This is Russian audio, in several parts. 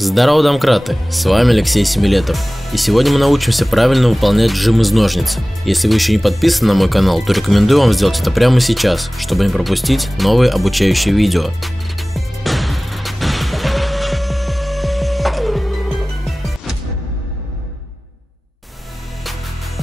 Здорово, домкраты! С вами Алексей Семилетов. И сегодня мы научимся правильно выполнять жим из ножниц. Если вы еще не подписаны на мой канал, то рекомендую вам сделать это прямо сейчас, чтобы не пропустить новые обучающие видео.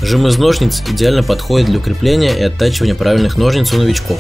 Жим из ножниц идеально подходит для укрепления и оттачивания правильных ножниц у новичков.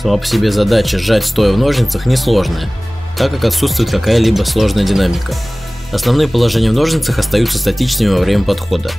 Сама по себе задача сжать стоя в ножницах несложная, так как отсутствует какая-либо сложная динамика. Основные положения в ножницах остаются статичными во время подхода.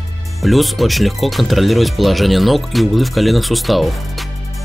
Плюс очень легко контролировать положение ног и углы в коленных суставов,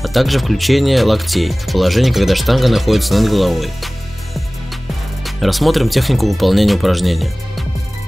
а также включение локтей в положении, когда штанга находится над головой. Рассмотрим технику выполнения упражнения.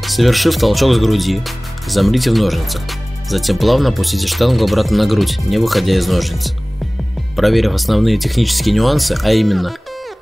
Совершив толчок с груди, замрите в ножницах, затем плавно опустите штангу обратно на грудь, не выходя из ножниц. Проверив основные технические нюансы, а именно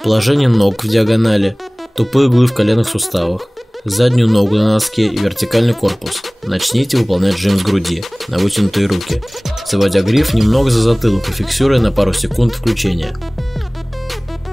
Положение ног в диагонали, тупые углы в коленных суставах, заднюю ногу на носке и вертикальный корпус. Начните выполнять жим с груди на вытянутые руки, заводя гриф немного за затылок и фиксируя на пару секунд включения.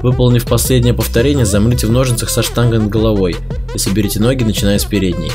Выполнив последнее повторение, замрите в ножницах со штангой над головой и соберите ноги, начиная с передней.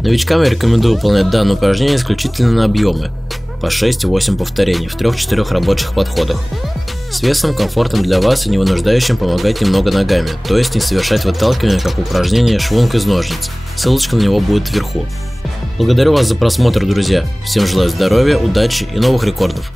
Новичкам я рекомендую выполнять данное упражнение исключительно на объемы, по 6-8 повторений в 3-4 рабочих подходах с весом, комфортным для вас и не вынуждающим помогать немного ногами, то есть не совершать выталкивание как упражнение швунг из ножниц. Ссылочка на него будет вверху. Благодарю вас за просмотр, друзья. Всем желаю здоровья, удачи и новых рекордов.